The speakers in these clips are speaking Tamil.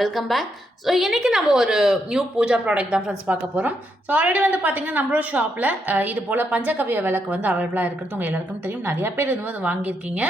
வெல்கம் பேக் ஸோ இன்றைக்கி நம்ம ஒரு நியூ பூஜா ப்ராடக்ட் தான் ஃப்ரெண்ட்ஸ் பார்க்க போகிறோம் ஸோ ஆல்ரெடி வந்து பார்த்தீங்கன்னா நம்மளோட ஷாப்பில் இது போல் பஞ்சகவிய விளக்கு வந்து அவைலபிளாக இருக்கிறது உங்கள் எல்லாருக்கும் தெரியும். நிறையா பேர் இது வந்து வாங்கியிருக்கீங்க.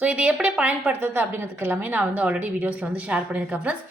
ஸோ இது எப்படி பயன்படுத்துறது அப்படிங்கிறதுக்கு எல்லாமே நான் வந்து ஆல்ரெடி வீடியோஸில் வந்து ஷேர் பண்ணியிருக்கேன் ஃப்ரெண்ட்ஸ்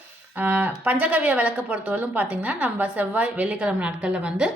பஞ்சகவிய விளக்க பொறுத்தவரைக்கும் பார்த்தீங்கன்னா நம்ம செவ்வாய் வெள்ளிக்கிழமை நாட்களில் வந்து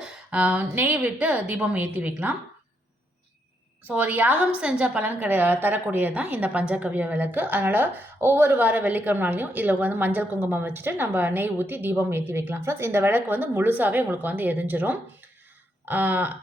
நெய் விட்டு தீபம் ஏற்றி வைக்கலாம். ஸோ ஒரு யாகம் செஞ்சால் பலன் கிடை தரக்கூடியது தான் இந்த பஞ்சகவிய விளக்கு. அதனால் ஒவ்வொரு வார வெள்ளிக்கிழமை நாளையும் இதில் வந்து மஞ்சள் குங்குமம் வச்சுட்டு நம்ம நெய் ஊற்றி தீபம் ஏற்றி வைக்கலாம். ஃப்ரெண்ட்ஸ் இந்த விளக்கு வந்து முழுசாகவே உங்களுக்கு வந்து எரிஞ்சிரும்.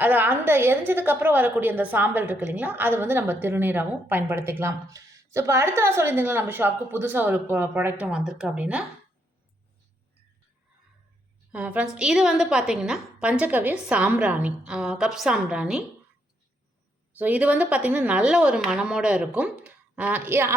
அது அந்த எரிஞ்சதுக்கப்புறம் வரக்கூடிய அந்த சாம்பல் இருக்கு இல்லைங்களா அது வந்து நம்ம திருநீராகவும் பயன்படுத்திக்கலாம். ஸோ இப்போ அடுத்து நான் சொல்லியிருந்தீங்களா நம்ம ஷாப்புக்கு புதுசாக ஒரு ப்ராடக்ட்டும் வந்திருக்கு அப்படின்னா. ஃப்ரெண்ட்ஸ் இது வந்து பார்த்தீங்கன்னா பஞ்சகவிய சாம்பிராணி. கப் சாம்பிராணி. ஸோ இது வந்து பார்த்திங்கன்னா நல்ல ஒரு மனமோடு இருக்கும்.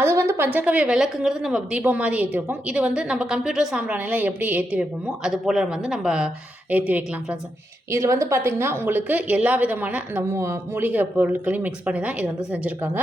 அது வந்து பஞ்சகவிய விளக்குங்கிறது நம்ம தீபம் மாதிரி ஏற்றி வைப்போம். இது வந்து நம்ம கம்ப்யூட்டர் சாம்பிராணிலாம் எப்படி ஏற்றி வைப்போமோ அது போல் வந்து நம்ம ஏற்றி வைக்கலாம் ஃப்ரெண்ட்ஸ் இதில் வந்து பார்த்திங்கன்னா உங்களுக்கு எல்லா விதமான அந்த மூ மூலிகை பொருட்களையும் மிக்ஸ் பண்ணி தான் இது வந்து செஞ்சுருக்காங்க.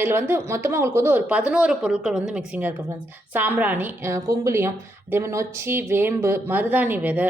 இதில் வந்து மொத்தமாக உங்களுக்கு வந்து ஒரு பதினோரு பொருட்கள் வந்து மிக்சிங்காக இருக்குது ஃப்ரெண்ட்ஸ் சாம்பிராணி ஆஹ் குங்குலியம் அதே மாதிரி நொச்சி வேம்பு மருதாணி விதை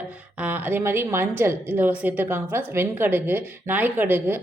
அதே மாதிரி மஞ்சள் இதில் சேர்த்துருக்காங்க ஃப்ரெண்ட்ஸ் வெண்கடுகு நாய்க்கடுகு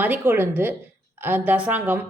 மறிக்கொழுந்து தசாங்கம்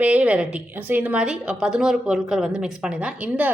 பேய் வெரைட்டி. ஸோ இந்த மாதிரி பதினோரு பொருட்கள் வந்து மிக்ஸ் பண்ணி தான் இந்த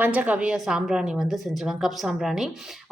பஞ்சகவிய சாம்பிராணி வந்து செஞ்சுருக்காங்க. கப் சாம்பிராணி.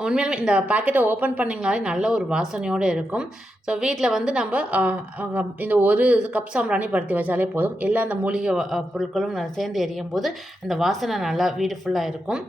உண்மையிலுமே இந்த பாக்கெட்டை ஓப்பன் பண்ணிங்கனாலே நல்ல ஒரு வாசனையோடு இருக்கும். ஸோ வீட்டில் வந்து நம்ம இந்த ஒரு கப் சாம்பிராணி படுத்தி வச்சாலே போதும். எல்லா அந்த மூலிகை பொருட்களும் சேர்ந்து எரியும் போது அந்த வாசனை நல்லா வீடு ஃபுல்லாக இருக்கும்.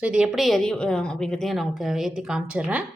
ஸோ இது எப்படி எரியும் அப்படிங்கிறதையும் நான் உங்களுக்கு ஏற்றி காமிச்சிடுறேன்.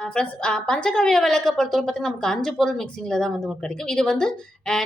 ஃப்ரெண்ட்ஸ் பஞ்சகவிய விளக்கை பொறுத்தவரை பார்த்தீங்கன்னா நமக்கு அஞ்சு பொருள் மிக்சிங்கில் தான் வந்து உங்களுக்கு கிடைக்கும். இது வந்து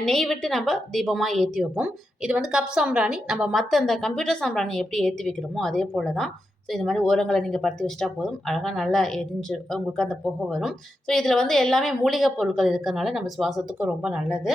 நெய் விட்டு நம்ம தீபமாக ஏற்றி வைப்போம். இது வந்து கப் சாம்பிராணி நம்ம மற்ற அந்த கம்ப்யூட்டர் சாம்பிராணி எப்படி ஏற்றி வைக்கிறோமோ அதே போல் தான் ஸோ இந்த மாதிரி ஓரங்களை நீங்கள் படுத்தி வச்சிட்டா போதும். அழகாக நல்லா எரிஞ்சு உங்களுக்கு அந்த புகை வரும். ஸோ இதில் வந்து எல்லாமே மூலிகை பொருட்கள் இருக்கிறனால நம்ம சுவாசத்துக்கும் ரொம்ப நல்லது.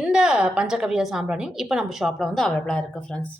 இந்த பஞ்சகவிய சாம்பிராணியும் இப்போ நம்ம ஷாப்பில் வந்து அவைலபிளாக இருக்குது ஃப்ரெண்ட்ஸ்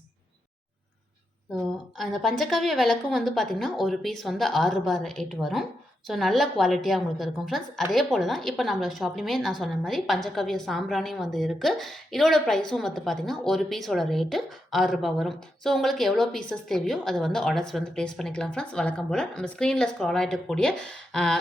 அந்த பஞ்சகாவிய விளக்கும் வந்து பார்த்திங்கன்னா ஒரு பீஸ் வந்து ஆறு ரூபாய் ரேட் வரும். ஸோ நல்ல குவாலிட்டியாக உங்களுக்கு இருக்கும் ஃப்ரெண்ட்ஸ் அதே போல் தான் இப்போ நம்மளோட ஷாப்லேயுமே நான் சொன்ன மாதிரி பஞ்சகவிய சாம்பிராணியும் வந்து இருக்குது இதோட ப்ரைஸும் வந்து பார்த்திங்கன்னா ஒரு பீஸோட ரேட்டு ஆறு ரூபாய் வரும். ஸோ உங்களுக்கு எவ்வளோ பீசஸ் தேவையோ அதை வந்து ஆர்டர்ஸ் வந்து ப்ளேஸ் பண்ணிக்கலாம் ஃப்ரெண்ட்ஸ் வழக்கம் போல் நம்ம ஸ்க்ரீனில் ஸ்க்ரால் ஆகிட்டக்கூடிய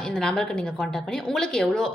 இந்த நம்பருக்கு நீங்கள் காண்டாக்ட் பண்ணி உங்களுக்கு எவ்வளோ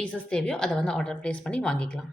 பீசஸ் தேவையோ அதை வந்து ஆர்டர் ப்ளேஸ் பண்ணி வாங்கிக்கலாம்.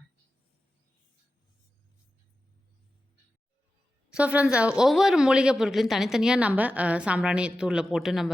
ஸோ ஃப்ரெண்ட்ஸ் ஒவ்வொரு மூலிகை பொருட்களையும் தனித்தனியாக நம்ம சாம்பிராணி தூளில் போட்டு நம்ம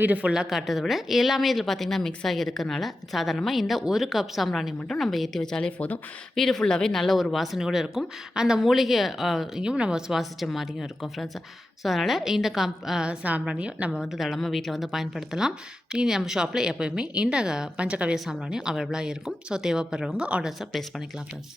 வீடு ஃபுல்லாக காட்டுறதை விட எல்லாமே இதில் பார்த்திங்கன்னா மிக்ஸ் ஆகி இருக்கறனால சாதாரணமாக இந்த ஒரு கப் சாம்பிராணி மட்டும் நம்ம ஏற்றி வச்சாலே போதும். வீடு ஃபுல்லாகவே நல்ல ஒரு வாசனையோடு இருக்கும். அந்த மூலிகையும் நம்ம சுவாசித்த மாதிரியும் இருக்கும் ஃப்ரெண்ட்ஸ் ஸோ அதனால் இந்த காம் சாம்பிராணியும் நம்ம வந்து தளமாக வீட்டில் வந்து பயன்படுத்தலாம். இனி நம்ம ஷாப்பில் எப்போயுமே இந்த பஞ்சகவிய சாம்பிராணியும் அவைலபிளாக இருக்கும். ஸோ தேவைப்படுறவங்க ஆர்டர்ஸை ப்ளேஸ் பண்ணிக்கலாம் ஃப்ரெண்ட்ஸ்